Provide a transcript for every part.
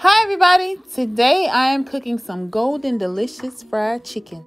Hi everybody! Today I am cooking some golden delicious fried chicken.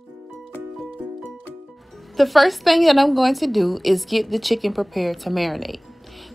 The first thing that I'm going to do is get the chicken prepared to marinate.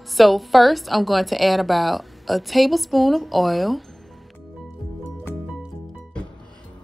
So first I'm going to add about a tablespoon of oil.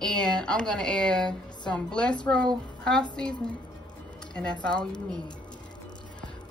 And I'm going to add some Blessed Ro house seasoning. And that's all you need.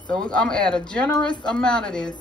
So I'm going to add a generous amount of this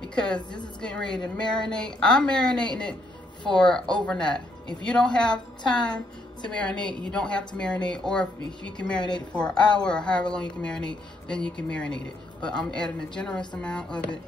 because this is getting ready to marinate. I'm marinating it for overnight. If you don't have time to marinate, you don't have to marinate. Or if you can marinate it for an hour or however long you can marinate, then you can marinate it. But I'm adding a generous amount of it.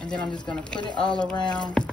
And then I'm just gonna put it all around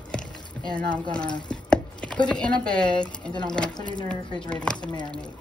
and I'm gonna put it in a bag and then I'm gonna put it in the refrigerator to marinate.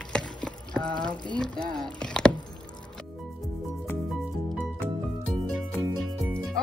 I'll be back.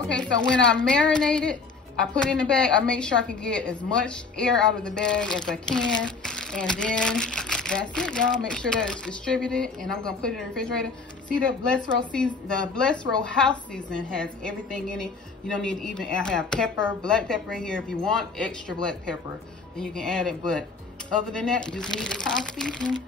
Okay, so when I marinate it, I put in the bag. I make sure I can get as much air out of the bag as I can. And then that's it, y'all. Make sure that it's distributed. And I'm to put it in the refrigerator. See the Blessed Ro season, the Blessed Ro house season has everything in it. You don't need to even have pepper, black pepper in here. If you want extra black pepper, then you can add it. But other than that, you just need the house seasoning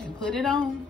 and put it on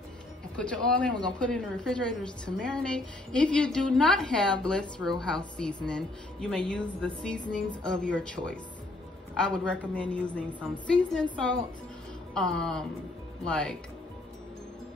put your oil in. We're gonna put it in the refrigerator to marinate. If you do not have Blessed Ro House seasoning, you may use the seasonings of your choice. I would recommend using some seasoning salt, um, like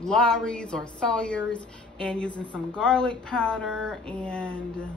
Lawry's or Sawyer's, and using some garlic powder and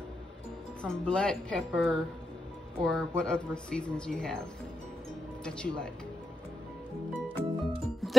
some black pepper or what other seasons you have that you like.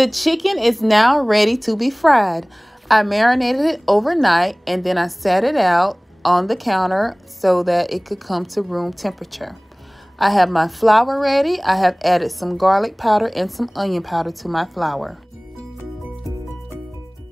The chicken is now ready to be fried. I marinated it overnight and then I set it out on the counter so that it could come to room temperature. I have my flour ready. I have added some garlic powder and some onion powder to my flour.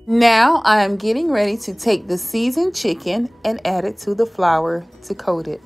Now I am getting ready to take the seasoned chicken and add it to the flour to coat it.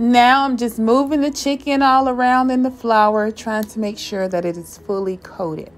Now I'm just moving the chicken all around in the flour, trying to make sure that it is fully coated.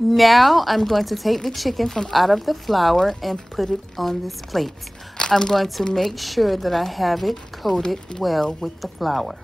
Now I'm going to take the chicken from out of the flour and put it on this plate. I'm going to make sure that I have it coated well with the flour.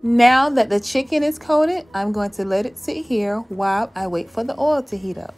Now that the chicken is coated, I'm going to let it sit here while I wait for the oil to heat up.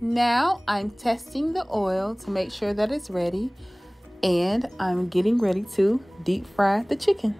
Now I'm testing the oil to make sure that it's ready and I'm getting ready to deep fry the chicken.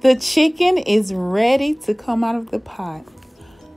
The chicken is ready to come out of the pot.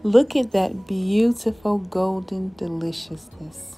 Look at that beautiful golden deliciousness.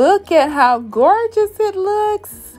Look at how gorgeous it looks.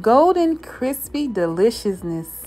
Golden, crispy deliciousness.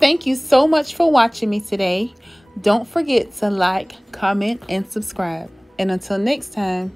Thank you so much for watching me today. Don't forget to like, comment, and subscribe. And until next time,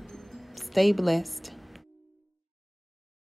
stay blessed.